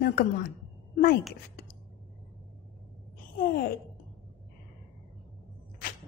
now come on, my gift. Hey.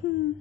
Hmm.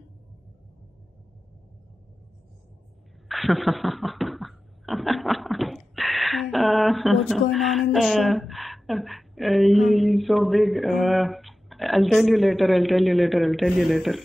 What's going on in the show? Uh, uh, he's so big. Uh, I'll tell you later. I'll tell you later. I'll tell you later.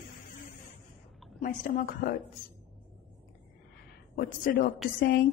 My stomach hurts. What's the doctor saying?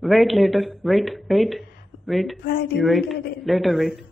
Wait later. Wait. Wait. Wait. But I didn't wait. get it. Later. Wait.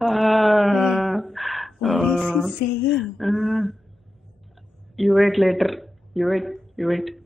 Ah, What is uh, he saying? uh, you wait later. You wait. You wait.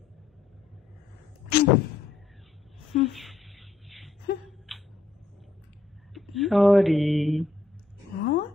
Sorry. What?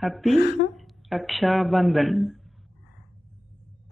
Happy Raksha Bandhan.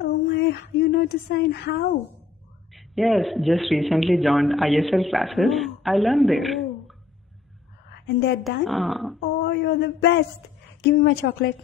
Oh my, you know to sign how? Yes, just recently joined ISL classes. I learned there. Oh. And they're done? Ah, Oh, you're the best. Give me my chocolate.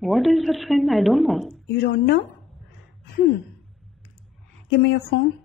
what is that sign? I don't know. You don't know? Hmm. Give me your phone.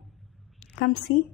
Come see.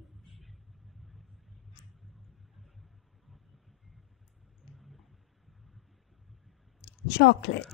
Chocolate.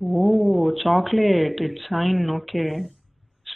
Oh, chocolate. It's fine. Okay.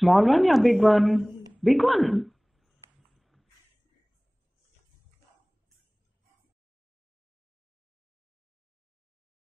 Small one, yeah, big one. Big one.